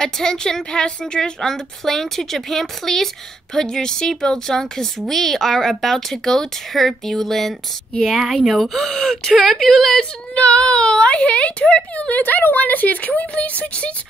Attention passengers on the plane to Japan, please put your seatbelts on because we are about to go turbulence. Yeah, I know. turbulence? No! I hate turbulence! I don't want to see this. Can we please switch seats?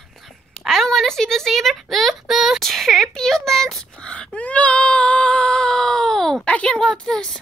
I don't want to see this either. The, the turbulence? No! I can't watch this.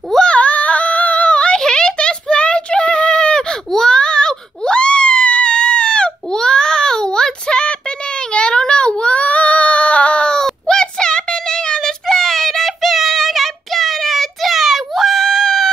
Whoa! I hate this playground! Whoa! Whoa! Whoa! What's happening? I don't know. Whoa! What's happening on this plane? I feel like I'm gonna die. Whoa!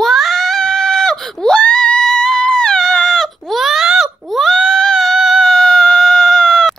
Whoa! Whoa! Whoa! Whoa!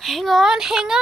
Hang on, hang on.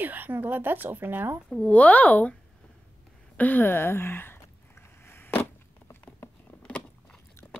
Phew, I'm glad that's over now. Whoa. Ugh.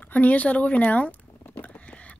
Honey, is that over now?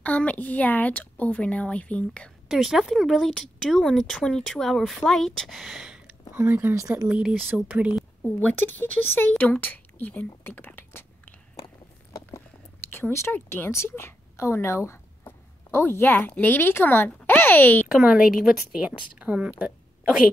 Um, yeah, it's over now, I think. There's nothing really to do on a 22 hour flight. Oh my goodness, that lady is so pretty. What did he just say? Don't even think about it. Can we start dancing? Oh no. Oh yeah, lady, come on. Hey! Come on, lady, let's dance. Um, uh, Okay,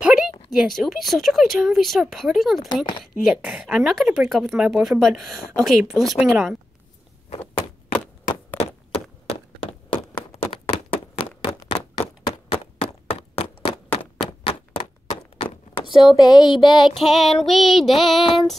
party? Yes, it would be such a great time if we start partying on the plane. Look, I'm not gonna break up with my boyfriend, but okay, let's bring it on. So, baby, can we dance?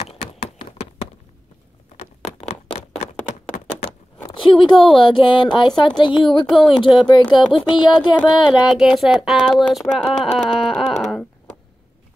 Here we go again. I thought that you were going to break up with me again, but I guess that I was wrong.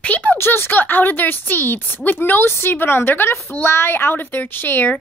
People just got out of their seats with no seatbelt on. They're gonna fly out of their chair.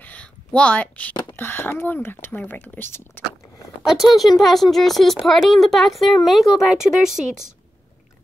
Watch. I'm going back to my regular seat. Attention, passengers who's partying in the back there may go back to their seats.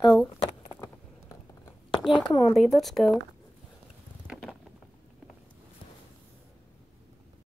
Oh. Yeah, come on, babe, let's go.